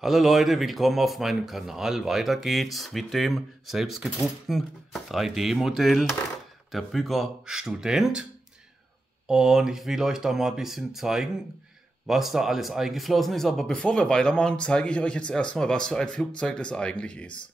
Hallo Leute, willkommen auf meinem Kanal. Weiter geht's mit dem selbstgedruckten 3D-Modell der Bücker Student. Und ich will euch da mal ein bisschen zeigen, was da alles eingeflossen ist. Aber bevor wir weitermachen, zeige ich euch jetzt erstmal, was für ein Flugzeug das eigentlich ist.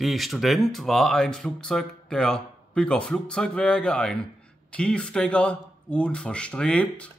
Die Student war ein Flugzeug der Bücker Flugzeugwerke, ein Tiefdecker, unverstrebt.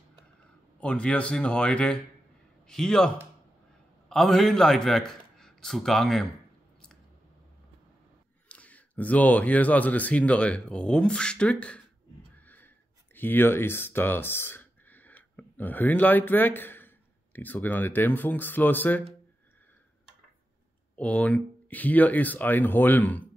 Und wir sind heute hier am Höhenleitwerk zugange. So, hier ist also das hintere Rumpfstück. Hier ist das Höhenleitwerk, die sogenannte Dämpfungsflosse. Und hier ist ein Holm.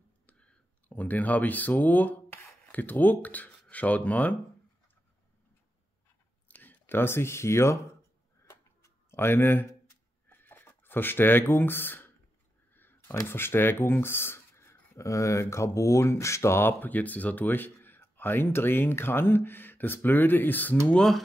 Und den habe ich so gedruckt, schaut mal, dass ich hier eine Verstärkungs, ein Verstärkungs äh, jetzt ist er durch, eindrehen kann. Das Blöde ist nur,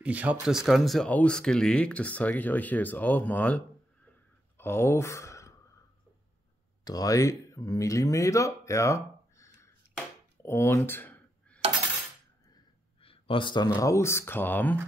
ich habe das Ganze ausgelegt, das zeige ich euch jetzt auch mal, auf 3 mm, ja, und was dann rauskam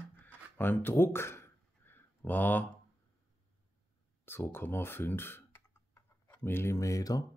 beim Druck war 2,5 Millimeter.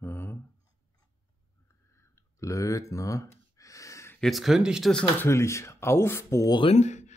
Ja. Blöd, ne? Jetzt könnte ich das natürlich aufbohren,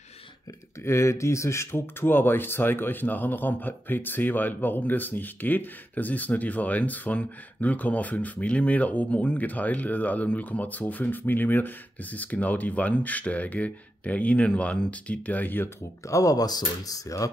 äh, diese Struktur, aber ich zeige euch nachher noch am PC, weil, warum das nicht geht. Das ist eine Differenz von 0,5 Millimeter oben ungeteilt, also 0,25 Millimeter. Das ist genau die Wandstärke der Innenwand, die der hier druckt. Aber was soll's, ja.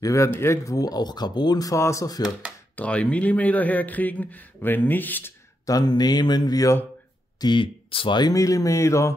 Wir werden irgendwo auch Carbonfaser für 3 mm herkriegen. Wenn nicht, dann nehmen wir die 2 mm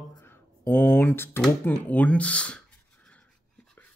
und drucken uns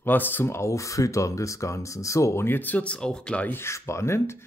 was zum Auffüttern des Ganzen. So, und jetzt wird's auch gleich spannend.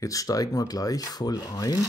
Jetzt steigen wir gleich voll ein,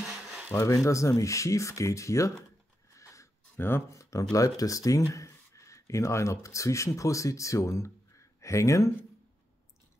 weil wenn das nämlich schief geht hier, ja, dann bleibt das Ding in einer Zwischenposition hängen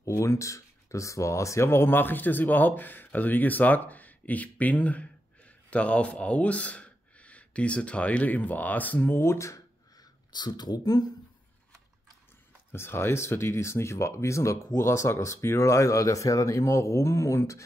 und das war's. Ja, warum mache ich das überhaupt? Also wie gesagt, ich bin darauf aus, diese Teile im Vasenmod zu drucken. Das heißt, für die, die es nicht wissen, der Cura sagt, der Spiralize, also der fährt dann immer rum und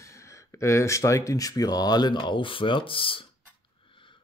äh, steigt in Spiralen aufwärts.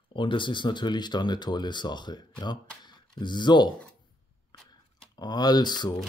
Und das ist natürlich dann eine tolle Sache. Ja. So, also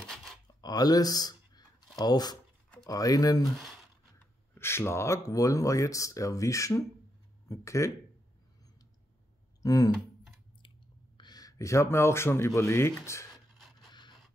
alles auf einen Schlag wollen wir jetzt erwischen. Okay. Hm. Ich habe mir auch schon überlegt,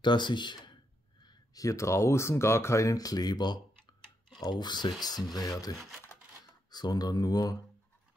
dass ich hier draußen gar keinen Kleber aufsetzen werde, sondern nur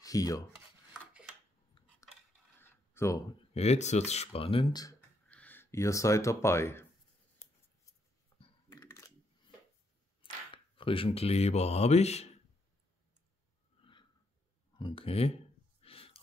hier. So, jetzt wird es spannend. Ihr seid dabei. Frischen Kleber habe ich. Okay.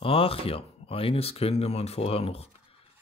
Ach ja, eines könnte man vorher noch,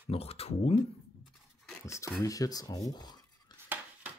noch tun. Das tue ich jetzt auch.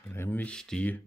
Nämlich die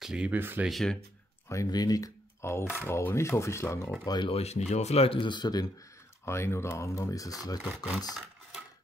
Klebefläche ein wenig aufrauen. Ich hoffe, ich langweile euch nicht, aber vielleicht ist es für den einen oder anderen ist es vielleicht doch ganz,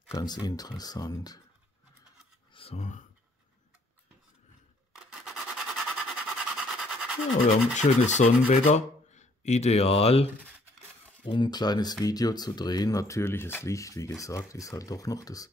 ganz interessant. So. Ja, wir haben schönes Sonnenwetter. Ideal, um ein kleines Video zu drehen. Natürliches Licht, wie gesagt, ist halt doch noch das,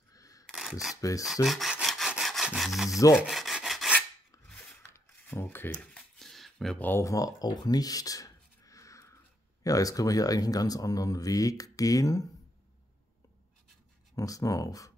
das Beste. So. Okay. Mehr brauchen wir auch nicht. Ja, jetzt können wir hier eigentlich einen ganz anderen Weg gehen. Passt mal auf.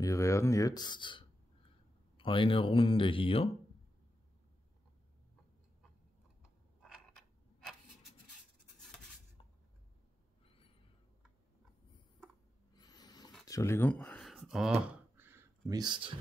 Wir werden jetzt eine Runde hier Entschuldigung. Ah, Mist.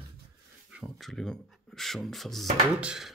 Schon, Entschuldigung, schon versaut.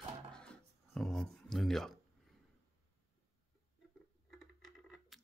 Aber nun ja.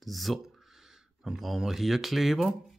So, dann brauchen wir hier Kleber.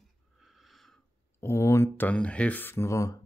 Und dann heften wir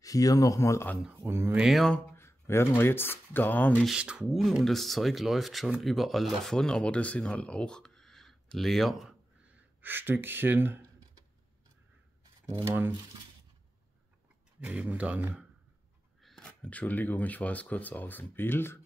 hier nochmal an. Und mehr werden wir jetzt gar nicht tun und das Zeug läuft schon überall davon, aber das sind halt auch Leerstückchen, wo man eben dann, Entschuldigung, ich weiß kurz aus dem Bild,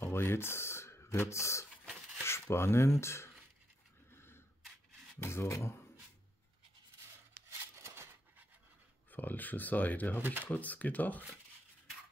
aber jetzt wird es spannend. So. Falsche Seite habe ich kurz gedacht,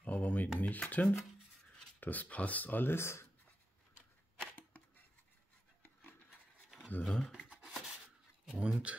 aber mitnichten. Das passt alles. So. Und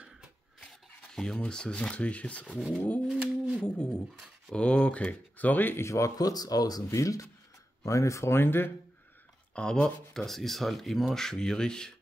hier muss es natürlich jetzt... Uh, okay, sorry, ich war kurz aus dem Bild, meine Freunde. Aber das ist halt immer schwierig,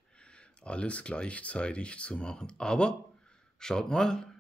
alles gleichzeitig zu machen. Aber schaut mal,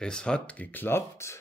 es hat geklappt.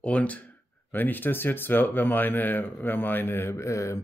Und wenn ich das jetzt, wer, meine, wer meine äh,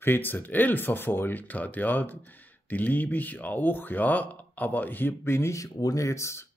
PZL verfolgt hat, ja, die liebe ich auch, ja, aber hier bin ich, ohne jetzt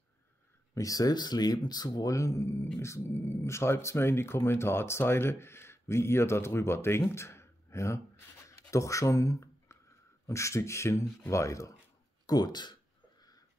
mich selbst leben zu wollen, schreibt es mir in die Kommentarzeile, wie ihr darüber denkt, ja, doch schon ein Stückchen weiter. Gut,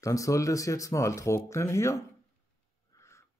dann soll das jetzt mal trocknen hier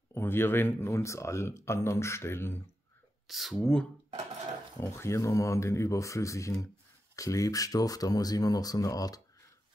und wir wenden uns allen anderen Stellen zu. Auch hier nochmal an den überflüssigen Klebstoff, da muss ich immer noch so eine Art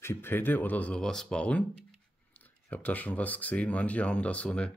Pipette oder sowas bauen. Ich habe da schon was gesehen, manche haben da so eine,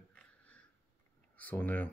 so eine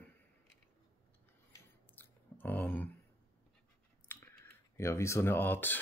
ähm, ja, wie so eine Art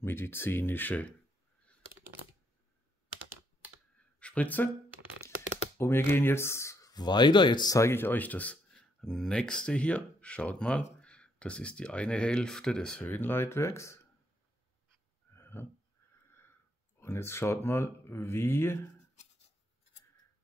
medizinische Spritze. Und wir gehen jetzt weiter. Jetzt zeige ich euch das nächste hier. Schaut mal, das ist die eine Hälfte des Höhenleitwerks. Ja. Und jetzt schaut mal, wie,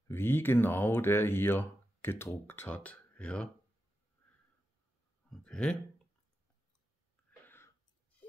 wie genau der hier gedruckt hat. Ja. Okay.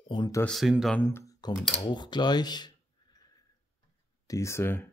Und das sind dann, kommt auch gleich, diese,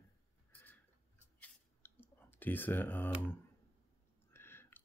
diese ähm,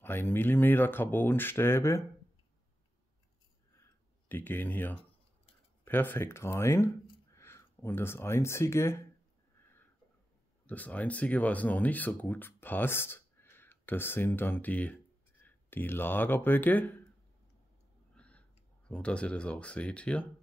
1 mm Carbonstäbe. Die gehen hier perfekt rein. Und das einzige, das einzige, was noch nicht so gut passt, das sind dann die die Lagerböcke, so dass ihr das auch seht hier.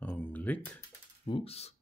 Augenblick. Ups.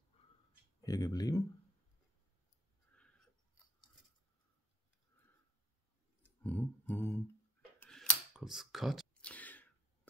Hier geblieben. Hm, hm. Kurz Cut.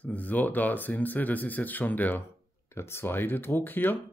So, da sind sie. Das ist jetzt schon der, der zweite Druck hier.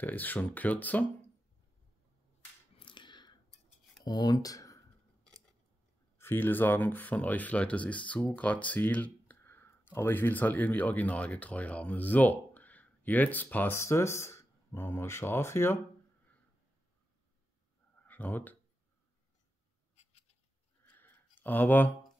Der ist schon kürzer. Und Viele sagen von euch vielleicht, das ist zu grazil, aber ich will es halt irgendwie originalgetreu haben. So, jetzt passt es. Machen wir scharf hier. Schaut. Aber,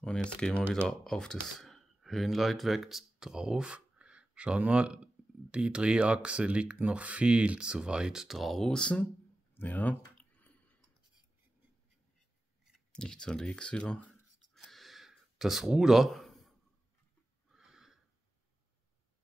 und jetzt gehen wir wieder auf das Höhenleitwerk drauf. Schauen mal, die Drehachse liegt noch viel zu weit draußen. Ja, ich zerlege es wieder. Das Ruder,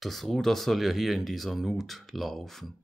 das Ruder soll ja hier in dieser Nut laufen.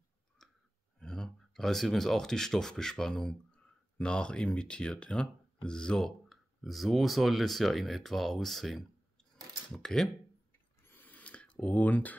Ja, da ist übrigens auch die Stoffbespannung nachimitiert. Ja. So, so soll es ja in etwa aussehen. Okay. Und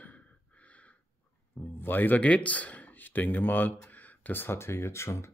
weiter geht's. Ich denke mal, das hat hier jetzt schon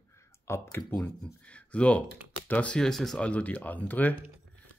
abgebunden. So, das hier ist jetzt also die andere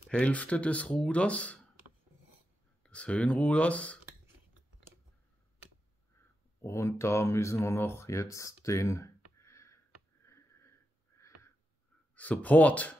Hälfte des Ruders, des Höhenruders. Und da müssen wir noch jetzt den Support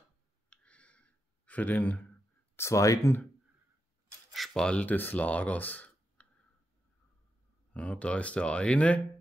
für den zweiten Spalt des Lagers. Ja, da ist der eine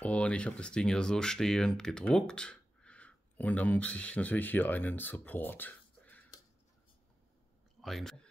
und ich habe das Ding ja so stehend gedruckt. Und dann muss ich natürlich hier einen Support einfügen.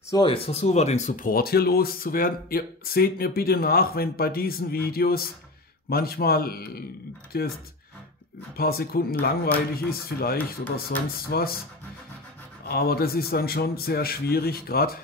So, jetzt versuchen wir den Support hier loszuwerden. Ihr seht mir bitte nach, wenn bei diesen Videos manchmal das, ein paar Sekunden langweilig ist vielleicht oder sonst was. Aber das ist dann schon sehr schwierig, gerade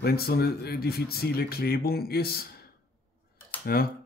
wenn es so eine diffizile Klebung ist. Ja,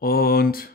und,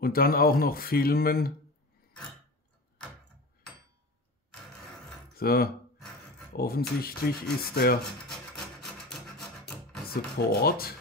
und dann auch noch filmen. So, offensichtlich ist der Support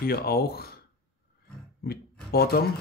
hier auch mit Bottom.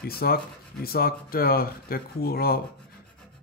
Wie sagt, wie sagt der, der Cura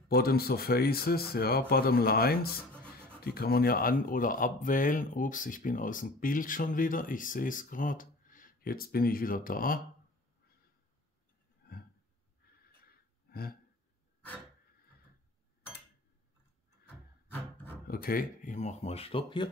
Bottom Surfaces, ja, Bottom Lines. Die kann man ja an- oder abwählen. Ups, ich bin aus dem Bild schon wieder. Ich sehe es gerade. Jetzt bin ich wieder da. Okay, ich mache mal Stopp hier.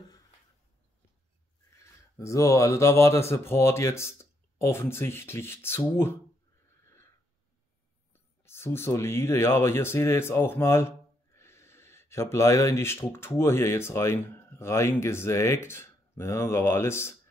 So, also da war der Support jetzt offensichtlich zu, zu solide. Ja, aber hier seht ihr jetzt auch mal, ich habe leider in die Struktur hier jetzt rein, rein gesägt. Ja, da war alles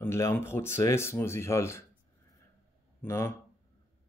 ein Lernprozess, muss ich halt na,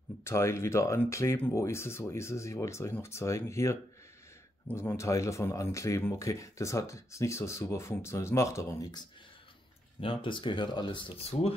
ein Teil wieder ankleben. Wo ist es? Wo ist es? Ich wollte es euch noch zeigen. Hier muss man einen Teil davon ankleben. Okay, das hat ist nicht so super funktioniert, das macht aber nichts. Ja, das gehört alles dazu.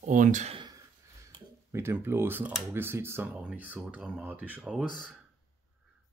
Und mit dem bloßen Auge sieht es dann auch nicht so dramatisch aus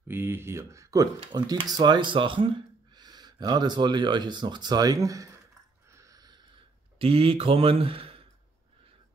wie hier. Gut, und die zwei Sachen, ja, das wollte ich euch jetzt noch zeigen, die kommen,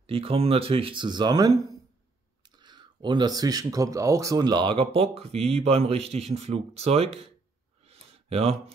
die kommen natürlich zusammen. Und dazwischen kommt auch so ein Lagerbock, wie beim richtigen Flugzeug. Ja,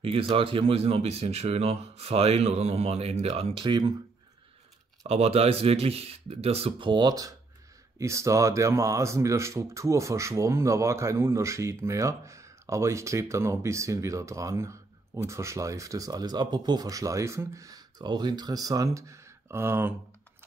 wie gesagt, hier muss ich noch ein bisschen schöner feilen oder nochmal ein Ende ankleben. Aber da ist wirklich der Support ist da dermaßen mit der Struktur verschwommen, da war kein Unterschied mehr. Aber ich klebe da noch ein bisschen wieder dran und verschleife das alles. Apropos verschleifen, ist auch interessant. Äh,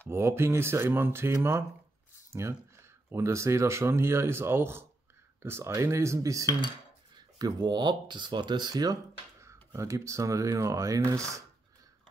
Warping ist ja immer ein Thema. Ja? Und das seht ihr schon, hier ist auch, das eine ist ein bisschen gewarpt, das war das hier. Da gibt es dann natürlich nur eines,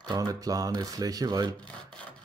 da eine plane Fläche, weil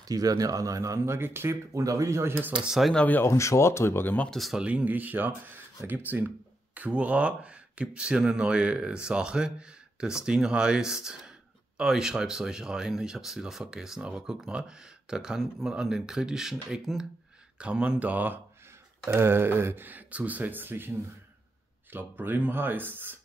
die werden ja aneinander geklebt. Und da will ich euch jetzt was zeigen, da habe ich auch einen Short drüber gemacht, das verlinke ich, ja. Da gibt es in Cura, gibt es hier eine neue Sache. Das Ding heißt, oh, ich schreibe es euch rein, ich habe es wieder vergessen, aber guck mal, da kann man an den kritischen Ecken, kann man da äh, zusätzlichen, ich glaube Brim heißt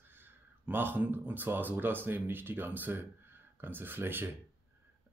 machen. Und zwar so, dass eben nicht die ganze, ganze Fläche,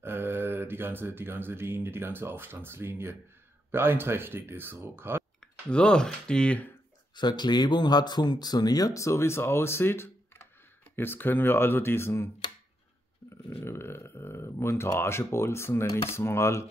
äh, die, ganze, die ganze Linie, die ganze Aufstandslinie beeinträchtigt ist. So, die Verklebung hat funktioniert, so wie es aussieht. Jetzt können wir also diesen äh, Montagebolzen, nenne ich es mal,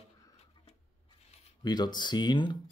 wieder ziehen.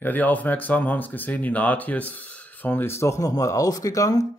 Ja, die Aufmerksamen haben es gesehen, die Naht hier ist, vorne ist doch nochmal aufgegangen.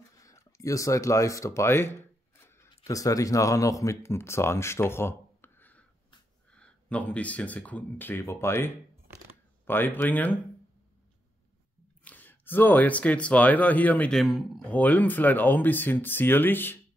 Ihr seid live dabei. Das werde ich nachher noch mit dem Zahnstocher noch ein bisschen Sekundenkleber bei, beibringen. So, jetzt geht es weiter hier mit dem Holm, vielleicht auch ein bisschen zierlich.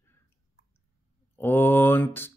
Und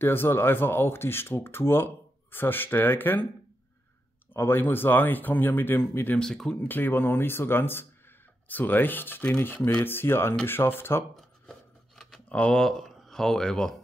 der soll einfach auch die Struktur verstärken. Aber ich muss sagen, ich komme hier mit dem, mit dem Sekundenkleber noch nicht so ganz zurecht, den ich mir jetzt hier angeschafft habe. Aber however.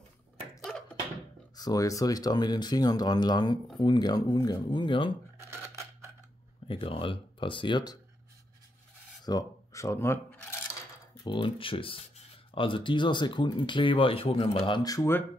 So, jetzt soll ich da mit den Fingern dran lang. Ungern, ungern, ungern. Egal, passiert. So, schaut mal. Und tschüss. Also dieser Sekundenkleber, ich hole mir mal Handschuhe.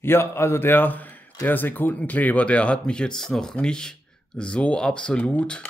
Ja, also der der Sekundenkleber, der hat mich jetzt noch nicht so absolut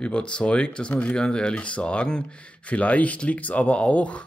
überzeugt, das muss ich ganz ehrlich sagen. Vielleicht liegt es aber auch,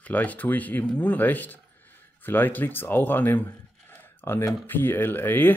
vielleicht tue ich ihm Unrecht, vielleicht liegt es auch an dem, an dem PLA.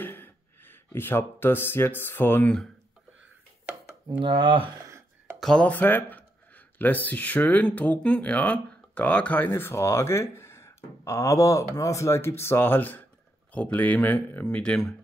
Ich habe das jetzt von na, Colorfab, lässt sich schön drucken, ja, gar keine Frage. Aber na, vielleicht gibt es da halt Probleme mit dem,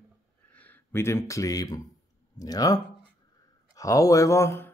mit dem Kleben. Ja, however,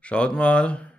schaut mal,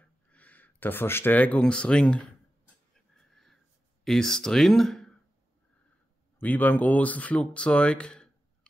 der Verstärkungsring ist drin, wie beim großen Flugzeug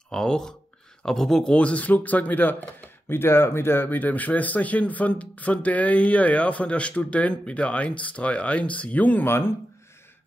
auch. Apropos großes Flugzeug mit der mit der mit der mit dem Schwesterchen von von der hier, ja, von der Student mit der 131 Jungmann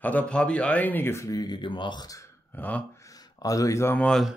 hat der Papi einige Flüge gemacht, ja. Also ich sag mal,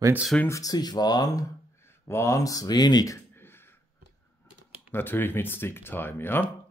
wenn es 50 waren, waren es wenig. Natürlich mit Sticktime, ja.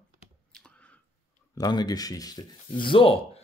Lange Geschichte. So,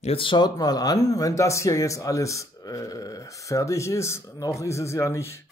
jetzt schaut mal an, wenn das hier jetzt alles äh, fertig ist, noch ist es ja nicht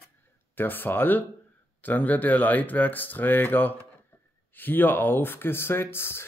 der Fall, dann wird der Leitwerksträger hier aufgesetzt.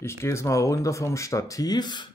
Ich gehe es mal runter vom Stativ,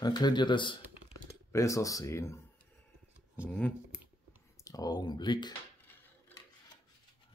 dann könnt ihr das besser sehen. Hm. Augenblick.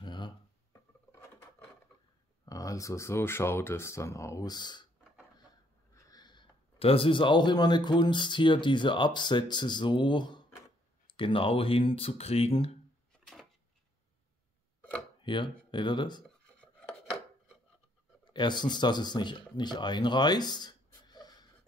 Ja. Also so schaut es dann aus. Das ist auch immer eine Kunst hier, diese Absätze so genau hinzukriegen. Hier, seht ihr das? Erstens, dass es nicht, nicht einreißt.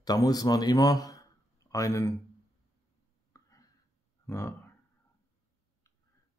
Da muss man immer einen, na,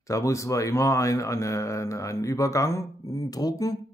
da muss man immer ein, eine, einen Übergang drucken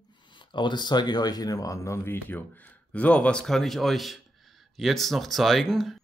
aber das zeige ich euch in einem anderen Video. So, was kann ich euch jetzt noch zeigen?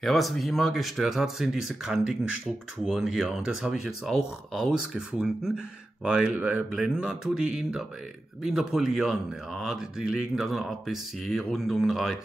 Ja, was mich immer gestört hat, sind diese kantigen Strukturen hier. Und das habe ich jetzt auch rausgefunden, weil äh, Blender tut die inter, interpolieren. Ja, die, die, legen da so eine Art Bézier-Rundungen rein.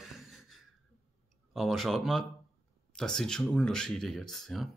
Aber schaut mal, das sind schon Unterschiede jetzt. Ja.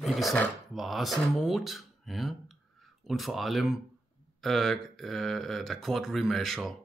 Wie gesagt, Vasenmod ja, und vor allem äh, äh, der Quad Remeasure.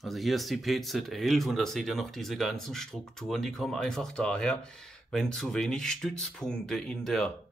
Also hier ist die PZ11 und da seht ihr noch diese ganzen Strukturen, die kommen einfach daher, wenn zu wenig Stützpunkte in der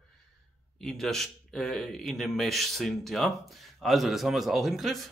in, der, äh, in dem Mesh sind. Ja, Also das haben wir jetzt auch im Griff.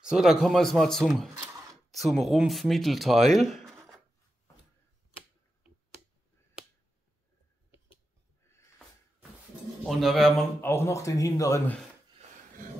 So, da kommen wir jetzt mal zum, zum Rumpfmittelteil. Und da werden wir auch noch den hinteren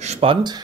Spand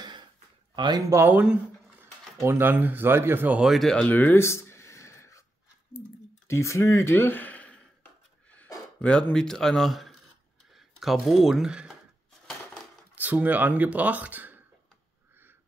einbauen und dann seid ihr für heute erlöst. Die Flügel werden mit einer Carbonzunge angebracht.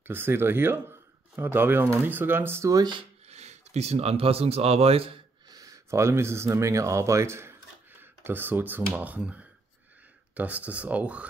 Das seht ihr hier. Ja, da wir noch nicht so ganz durch. Ein bisschen Anpassungsarbeit. Vor allem ist es eine Menge Arbeit, das so zu machen, dass das auch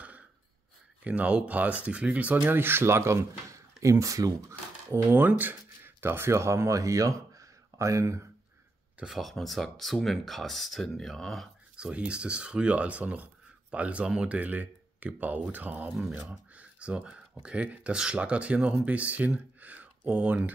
genau passt. Die Flügel sollen ja nicht schlackern im Flug. Und dafür haben wir hier einen, der Fachmann sagt, Zungenkasten. Ja, so hieß es früher, als wir noch Balsamodelle gebaut haben. Ja, so, okay, das schlackert hier noch ein bisschen und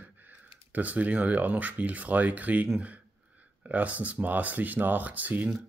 das will ich natürlich auch noch spielfrei kriegen. Erstens maßlich nachziehen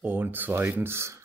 und zweitens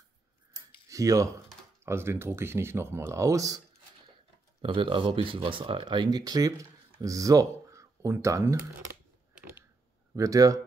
hier also den drucke ich nicht nochmal aus. Da wird einfach ein bisschen was eingeklebt. So, und dann wird der,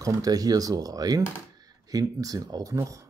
kommt er hier so rein. Hinten sind auch noch,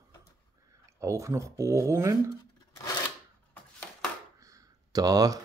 auch noch Bohrungen. Da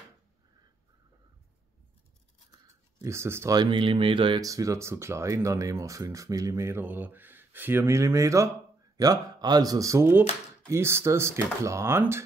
ist es 3 mm jetzt wieder zu klein, dann nehmen wir 5 mm oder 4 mm. Ja, also so ist das geplant.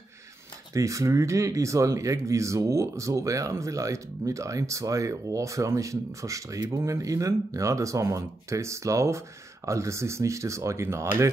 Die Flügel, die sollen irgendwie so, so werden, vielleicht mit ein, zwei rohrförmigen Verstrebungen innen. Ja, das war mal ein Testlauf. Also das ist nicht das originale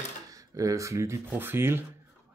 äh, Flügelprofil.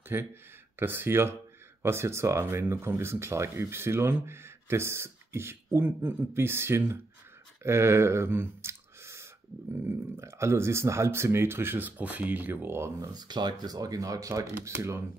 Okay, das hier, was jetzt zur Anwendung kommt, ist ein Clark Y, das ich unten ein bisschen ähm, also es ist ein halbsymmetrisches Profil geworden. Das, Clark, das Original Clark Y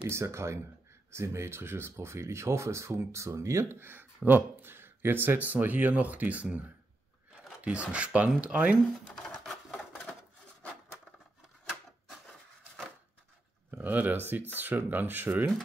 ist ja kein symmetrisches Profil. Ich hoffe, es funktioniert. So, jetzt setzen wir hier noch diesen, diesen Spand ein. Ja, der sitzt schon ganz schön,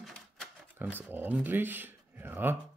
ganz ordentlich. Ja,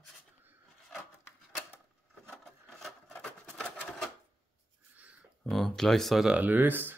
Ja, gleich seid ihr erlöst.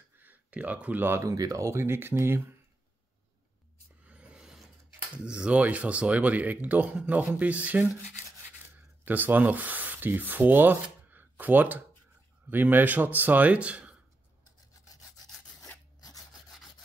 Die Akkuladung geht auch in die Knie. So, ich versäuber die Ecken doch noch ein bisschen. Das war noch die Vor-Quad Remeasure-Zeit.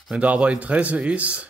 Wenn da aber Interesse ist,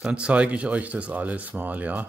dann zeige ich euch das alles mal, ja.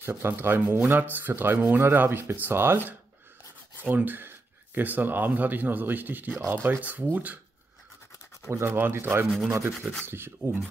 Ich habe dann drei Monate, für drei Monate habe ich bezahlt und gestern Abend hatte ich noch so richtig die Arbeitswut und dann waren die drei Monate plötzlich um.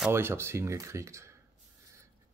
Aber ich habe es hingekriegt.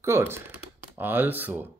Gut, also,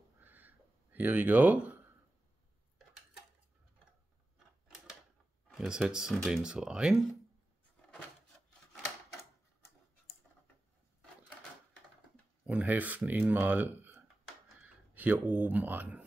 here we go. Wir setzen den so ein. Und heften ihn mal hier oben an.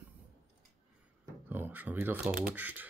So, schon wieder verrutscht.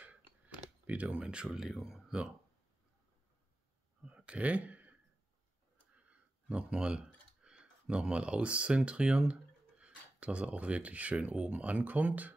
Bitte um Entschuldigung. So. Okay. Nochmal, nochmal auszentrieren, dass er auch wirklich schön oben ankommt.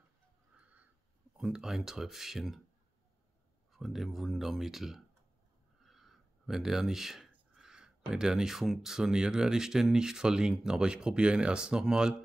Und ein Tröpfchen von dem Wundermittel. Wenn der nicht, wenn der nicht funktioniert, werde ich den nicht verlinken. Aber ich probiere ihn erst nochmal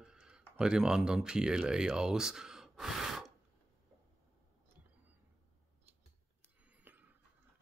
bei dem anderen PLA aus.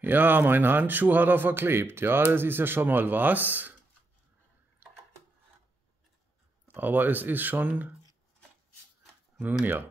Ja, mein Handschuh hat er verklebt. Ja, das ist ja schon mal was. Aber es ist schon, nun ja, ein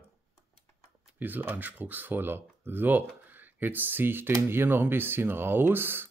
bisschen anspruchsvoller. So, jetzt ziehe ich den hier noch ein bisschen raus,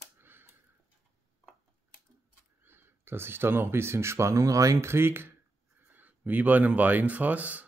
dass ich da noch ein bisschen Spannung reinkriege, wie bei einem Weinfass,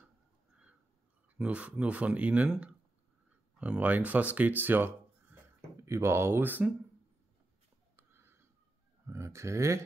nur, nur von innen. Beim Weinfass geht es ja über außen. Okay.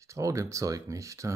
Ich traue dem Zeug nicht.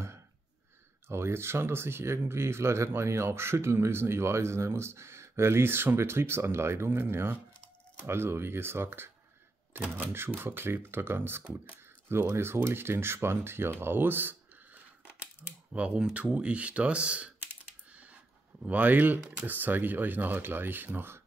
Aber jetzt scheint er sich irgendwie, vielleicht hätte man ihn auch schütteln müssen, ich weiß es nicht. er liest schon Betriebsanleitungen, ja. Also, wie gesagt, den Handschuh verklebt er ganz gut. So, und jetzt hole ich den Spand hier raus. Warum tue ich das? Weil, das zeige ich euch nachher gleich noch,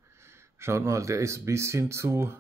Schaut mal, der ist ein bisschen zu,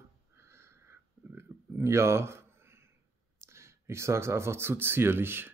ja, ich sage es einfach zu zierlich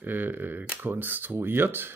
äh, konstruiert.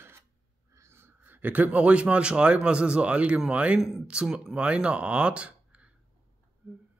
Ihr könnt mir ruhig mal schreiben, was ihr so allgemein zu meiner Art,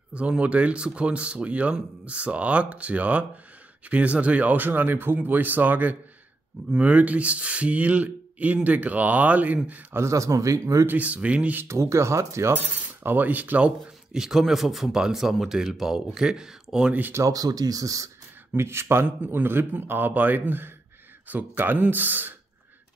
so ein Modell zu konstruieren, sagt. Ja, ich bin jetzt natürlich auch schon an dem Punkt, wo ich sage, möglichst viel integral, in, also dass man we möglichst wenig Drucke hat, ja. Aber ich glaube, ich komme ja vom, vom Balsa-Modellbau, okay? Und ich glaube, so dieses mit Spanten und Rippen arbeiten, so ganz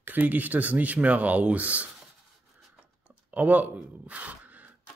kriege ich das nicht mehr raus. Aber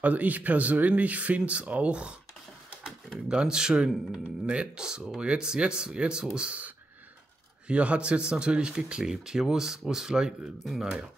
also ich persönlich finde es auch ganz schön nett. So jetzt, jetzt, jetzt, wo es hier hat es jetzt natürlich geklebt. Hier, wo es, es vielleicht, naja,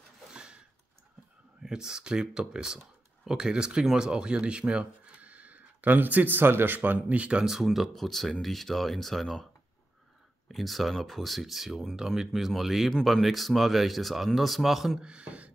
jetzt klebt er besser. Okay, das kriegen wir jetzt auch hier nicht mehr. Dann sitzt halt der Spann nicht ganz hundertprozentig da in seiner, in seiner Position. Damit müssen wir leben. Beim nächsten Mal werde ich das anders machen.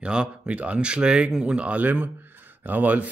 Ja, mit Anschlägen und allem. Ja, weil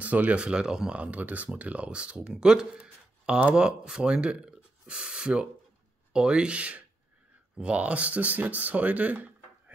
soll ja vielleicht auch mal andere das Modell ausdrucken. Gut, aber Freunde, für euch war es das jetzt heute.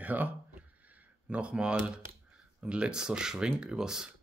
Ja, nochmal ein letzter Schwenk übers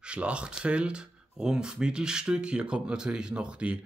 Schlachtfeld, Rumpf Mittelstück. Hier kommt natürlich noch die,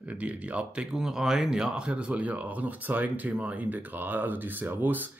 die, die Abdeckung rein. Ja, ach ja, das wollte ich ja auch noch zeigen, Thema Integral, also die Servos.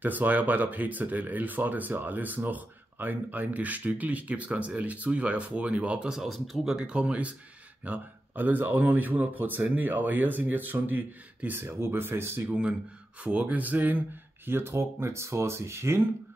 Das war ja bei der PZL 11, war das ja alles noch ein, ein Gestückel. Ich gebe es ganz ehrlich zu, ich war ja froh, wenn überhaupt was aus dem Drucker gekommen ist. Ja, also ist auch noch nicht hundertprozentig, aber hier sind jetzt schon die, die Servobefestigungen vorgesehen. Hier trocknet es vor sich hin.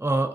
Äh,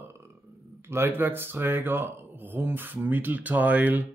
Leitwerksträger, Rumpf, Mittelteil,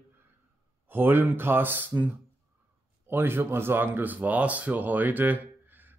Holmkasten. Und ich würde mal sagen, das war's für heute.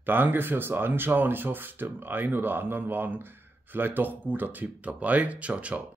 Danke fürs Anschauen. Ich hoffe, dem einen oder anderen waren vielleicht doch ein guter Tipp dabei. Ciao, ciao.